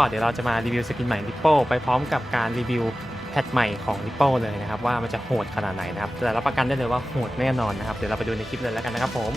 ก็เดี๋ยวเราจะมารีวิวสกินใหม่ Ripple ไปพร้อมกับการรีวิวแพทใหม่ของ Ripple เลยนะครับว่ามันจะโหดขนาดไหนนะครับแต่รับประกันได้เลยว่าโหดแน่นอนนะครับเดี๋ยวเราไปดูในคลิปเลยแล้วกันนะครับผม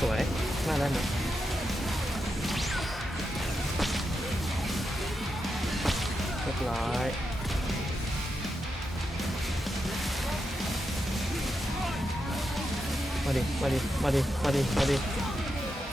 สวยน่าได้ไหมเรียบร้อยมาดิมาดิมาดิมาดิมาดิ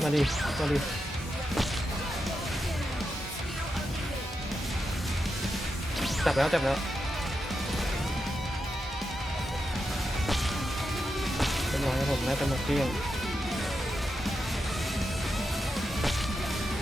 มาดิมาดิ จับแล้วจับแล้วเรียบร้อยครับผมน่าจะหมดเกลี้ยง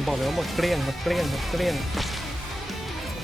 บอกเลยว่าหมดเกลี้ยงหมดเกลี้ยงหมดเกลี้ยง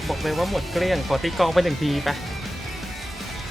บอกเลยว่าหมดเกลี้ยงขอตีกองไปหนึ่งทีไป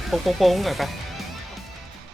โป้งโป้งหน่อยไป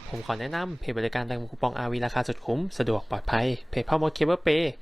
ผมขอแนะนำเพจบริการเติมคูปอง RV ราคาสุดคุ้ม สะดวกปลอดภัย เพจพ่อมดเคเบิลเปย์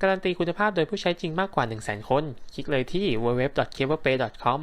การันตีคุณภาพโดยผู้ใช้จริงมากกว่า 100,000 คน คลิกเลยที่ www.cablepay.com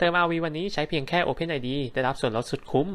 เติม RV วันนี้ใช้เพียงแค่ OpenID ได้รับส่วนลดสุดคุ้ม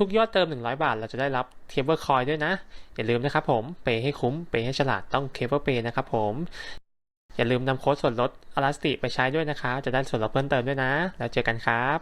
ทุกๆ ยอดเติม 100 บาท เราจะได้รับเคเบิลคอยด้วยนะ อย่าลืมนะครับผม เปย์ให้คุ้ม เปย์ให้ฉลาดต้องเคเบิลเปย์นะครับผม อย่าลืมนำโค้ดส่วนลดอลาสติไปใช้ด้วยนะครับ จะได้ส่วนลดเพิ่มเติมด้วยนะ แล้วเจอกันครับ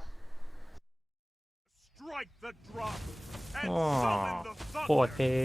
Strike the drum and อ๋อ summon the โค thunder. ตรเท่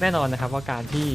แน่นอนนะครับว่าการที่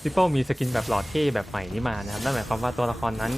ซิปเปิลมีสกินแบบหลอดเท่แบบใหม่นี้มานะครับนั่นหมายความว่าตัวละครนั้น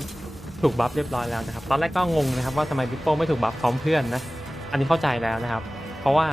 ถูกบัฟเรียบร้อยแล้วนะครับ ตอนแรกก็งงนะครับว่าทำไมซิปเปิลไม่ถูกบัฟพร้อมเพื่อนนะ อันนี้เข้าใจแล้วนะครับ เพราะว่า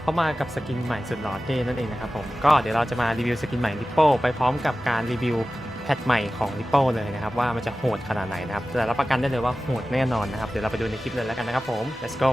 เขามากับสกินใหม่สุดหล่อเท่นั่นเองนะครับผม ก็เดี๋ยวเราจะมารีวิวสกินใหม่ Ripple ไปพร้อมกับการรีวิวแพทใหม่ของ Ripple เลยนะครับว่ามันจะโหดขนาดไหนนะครับ แต่รับประกันได้เลยว่าโหดแน่นอนนะครับ เดี๋ยวเราไปดูในคลิปเลยแล้วกันนะครับผม let's go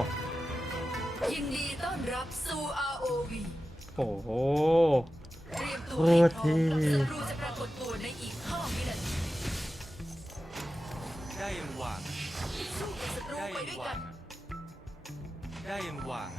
ยินดีต้อนรับสู่ ROV โอ้โหเตรียมตัวโคให้ตรพร้อมเท่กับศัตรูจะปรากฏตัวในอีก5วินาที ได้ยังวางสู้กับศัตรูได้ไปยังด้วยวากังน ได้ยังวาง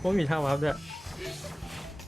พวกมีท่าวับด้วย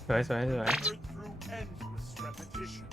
สวยสวยสวย Through endless repetition.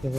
โอ้โห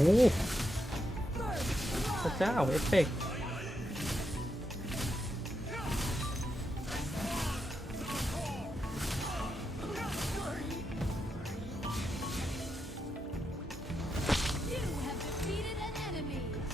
พระเจ้าเอฟเฟกต์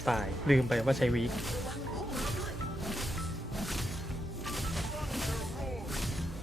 ตาย ลืมไปว่าใช้วีค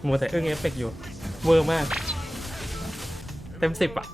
มัวแต่อึ้งเอฟเฟกต์อยู่ เวอร์มาก เต็มสิบอะ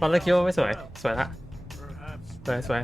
ตอนแรกคิดว่าไม่สวย สวยละ สวยสวย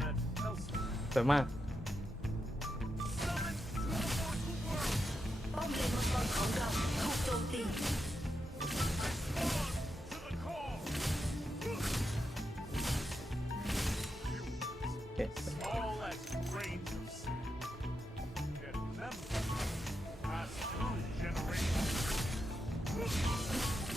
สวยมาก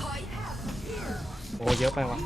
ถอยโอ้เยอะไปวะ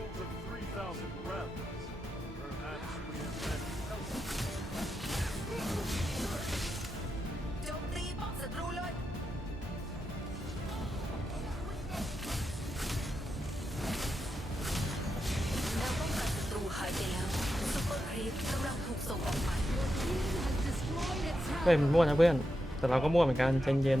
ฮ้ยมันมั่วนะเพื่อน แต่เราก็มั่วเหมือนกันใจเย็น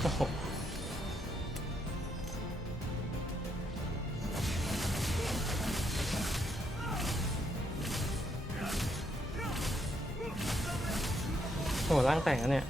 โอ้โหโอ้โหร่างแต่งแล้วเนี่ย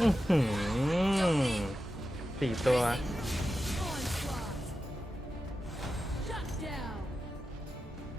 อือหือสี่ตัว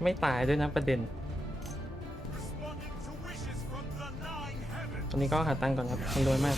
ไม่ตายด้วยนะประเด็น ตอนนี้ก็หาตังค์ก่อนครับคนรวยมาก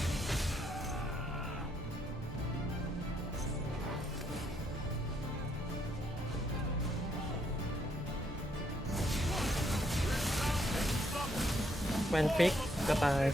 แวนฟิกจะตาย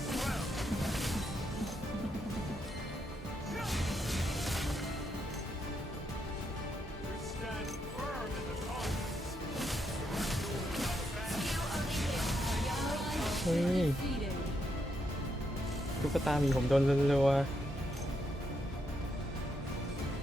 ามีผมโดนรัวๆ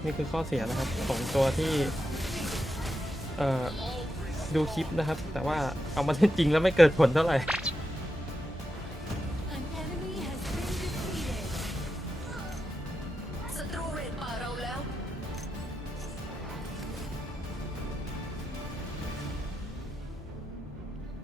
นี่คือข้อเสียนะครับของตัวที่ เอ่อ ดูคลิปนะครับ แต่ว่าเอามาเล่นจริงแล้วไม่เกิดผลเท่าไหร่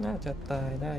น่าจะตายได้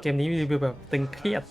เกมนี้มีแบบตึงเครียด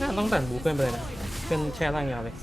น่าต้องตัดบูเพื่อนไปเลยนะ เพื่อนแช่ร่างยาวเลย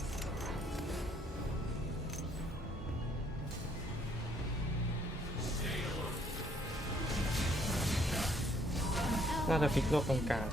น่าจะฟิกโลกตรงกลาง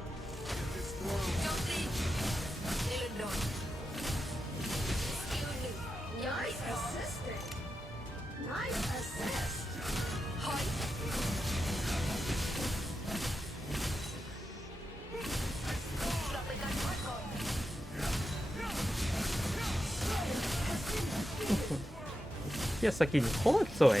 เทียสกินโคตรสวย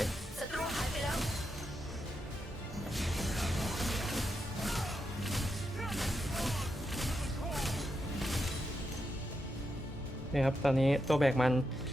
นี่ครับ ตอนนี้ตัวแบกมัน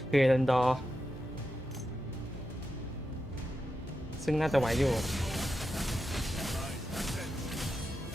คือเรนดอร์ซึ่งน่าจะไหวอยู่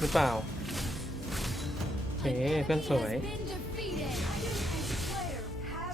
หรือเปล่าโอเคเพื่อนสวย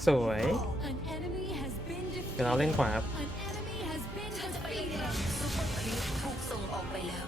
สวย เดี๋ยวเราเล่นขวาครับเปเปอร์ครีปถูกส่งออกไปแล้ว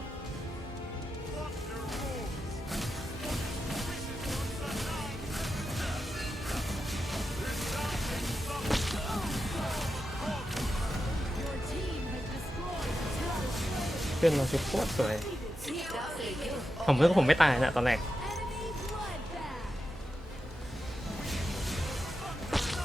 Your team has destroyed a tower. เพื่อนเราชุดโคตรสวยที่ดาวเลเยอร์ผมว่าผมไม่ตายนะตอนแรก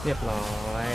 เรียบร้อย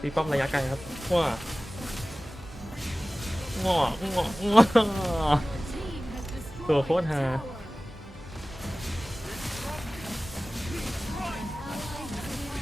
ตีป้อมระยะไกลครับว้าง้อง้อง้อ Team has destroyed ตัวโคตรฮา a tower.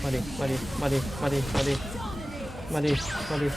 มาดิ มาดิ มาดิ มาดิ มาดิ มาดิ มาดิ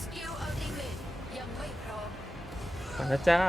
สกิลอัลติเมทยังไม่พร้อมมาแล้วจ้า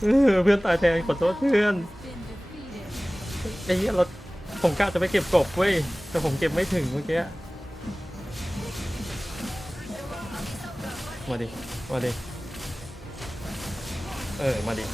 เออเพื่อนตายแทนขอโทษเพื่อน Been defeated. ไอ้เหี้ยเรา ผมกะจะไปเก็บกบเว้ย แต่ผมเก็บไม่ถึงเมื่อกี้มาดิ มาดิ เออ มาดิ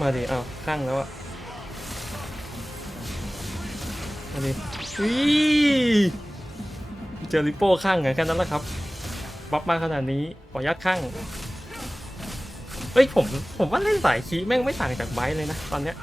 มาดิ เอาข้างแล้วอะอันนี้อุ้ยเจอริโป้ข้างไงแค่นั้นแหละครับ บัฟมาขนาดนี้ขอยัดข้าง เฮ้ยผมผมว่าเล่นสายคีแม่งไม่ต่างจากไบเลยนะตอนเนี้ย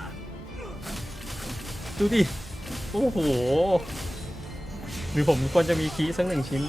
ดูดิโอ้โหหรือผมควรจะมีคีสักหนึ่งชิ้น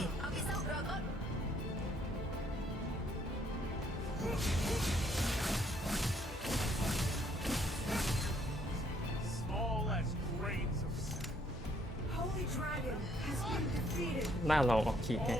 หน้าเราออกขีดไง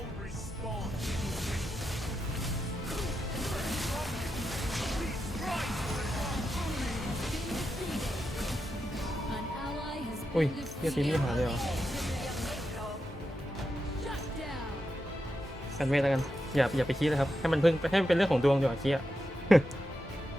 ย been เฮียทีมี่หาเลยเหรอกันเวทแล้วกัน อย่าอย่าไปคิดนะครับ ให้มันพิ่งให้มันเป็นเรื่องของดวงดีกว่าคิดอะ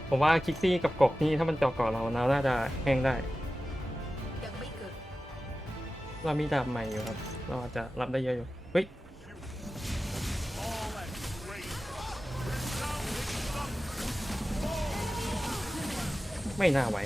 ผมว่าคิกซี่กับกบนี่ถ้ามันเจาะก่อนเราเราน่าจะแห้งได้ยังไม่เกิดเรามีดาบใหม่อยู่ครับ เราอาจจะรับได้เยอะอยู่ เฮ้ยไม่น่าไหว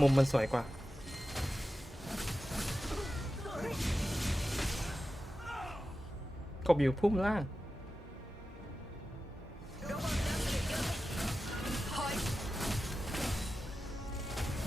มุมมันสวยกว่า กบอยู่พุ่มล่าง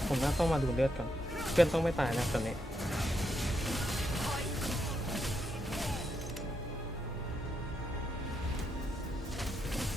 ผมน่าต้องมาดูเลือดก่อนเพื่อนต้องไม่ตายนะตอนนี้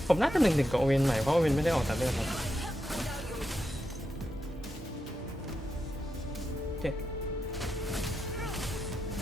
ผมน่าจะหนึ่งหนึ่งกับโอเวนใหม่เพราะโอเวนไม่ได้ออกแต่เลือดครับ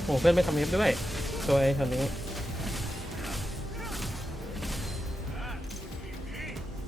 โอ้เพื่อนไม่ทำเอฟด้วยตัวไอ้แถวนี้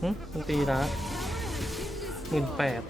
หึมันตีละหมื่นแปด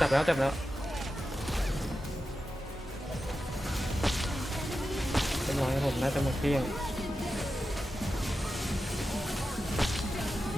จับแล้วจับแล้ว ผมน่าจะหมดเกลี้ยง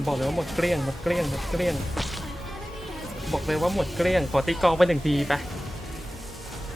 บอกเลยว่าหมดเกลี้ยงหมดเกลี้ยงหมดเกลี้ยง บอกเลยว่าหมดเกลี้ยงขอตีกองไปหนึ่งทีไป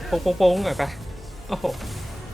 โป้งโป้งหน่อยไปโอ้โห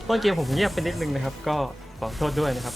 ต้นเกมผมเงียบไปนิดนึงนะครับ ก็ขอโทษด้วยนะครับ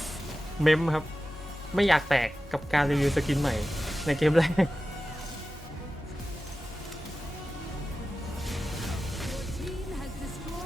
เมมครับ ไม่อยากแตกกับการรีวิวสกินใหม่ในเกมแรก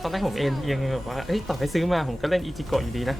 ตอนแรกผมเอ็นเอียงแบบว่าเฮ้ยต่อให้ซื้อมาผมก็เล่นอิจิโกะอยู่ดีนะ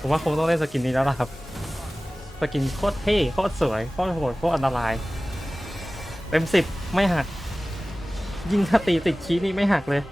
ผมว่าคงต้องเล่นสกินนี้แล้วล่ะครับ สกินโคตรเท่โคตรสวยโคตรโหดโคตรอันตราย เต็มสิบไม่หัก ยิ่งถ้าตีติดคีย์นี่ไม่หักเลย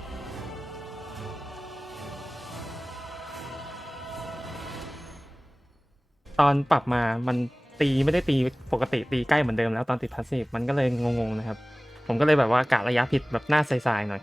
ตอนปรับมามันตีไม่ได้ตีปกติตีใกล้เหมือนเดิมแล้วตอนติดพาสซีฟมันก็เลยงงๆนะครับ ผมก็เลยแบบว่ากะระยะผิดแบบหน้าใสๆหน่อย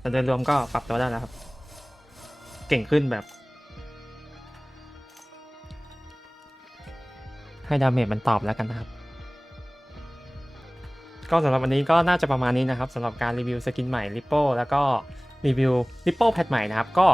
แต่โดยรวมก็ปรับตัวได้แล้วครับ เก่งขึ้นแบบ ให้ดาเมจมันตอบแล้วกันนะครับ ก็สำหรับวันนี้ก็น่าจะประมาณนี้นะครับสำหรับการรีวิวสกินใหม่ริปโป้แล้วก็รีวิวริปโป้แพทใหม่นะครับ ก็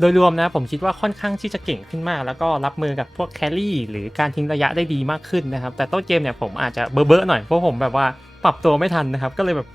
โดยรวมนะผมคิดว่าค่อนข้างที่จะเก่งขึ้นมาก แล้วก็รับมือกับพวกแครี่หรือการทิ้งระยะได้ดีมากขึ้นนะครับ แต่ต้นเกมเนี่ยผมอาจจะเบอร์ๆหน่อยเพราะผมแบบว่าปรับตัวไม่ทันนะครับ ก็เลยแบบ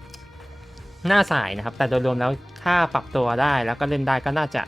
หน้าสายนะครับ แต่โดยรวมแล้วถ้าปรับตัวได้แล้วก็เล่นได้ก็น่าจะ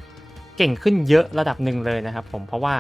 เก่งขึ้นเยอะระดับหนึ่งเลยนะครับผมเพราะว่า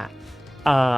เอ่อ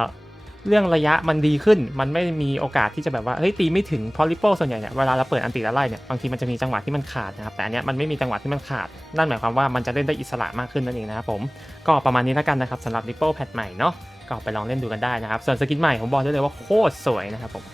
เรื่องระยะมันดีขึ้น มันไม่มีโอกาสที่จะแบบว่า เฮ้ย ตีไม่ถึงพอลิโปส่วนใหญ่เนี่ย เวลาเราเปิดอันติแล้วไล่เนี่ย บางทีมันจะมีจังหวะที่มันขาดนะครับ แต่อันเนี้ยมันไม่มีจังหวะที่มันขาด นั่นหมายความว่ามันจะเล่นได้อิสระมากขึ้นนั่นเองนะครับผม ก็ประมาณนี้แล้วกันนะครับสำหรับริปโป้แพทใหม่เนาะ ก็ไปลองเล่นดูกันได้นะครับ ส่วนสกินใหม่ผมบอกได้เลยว่าโคตรสวยนะครับผม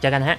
เจอกันฮะ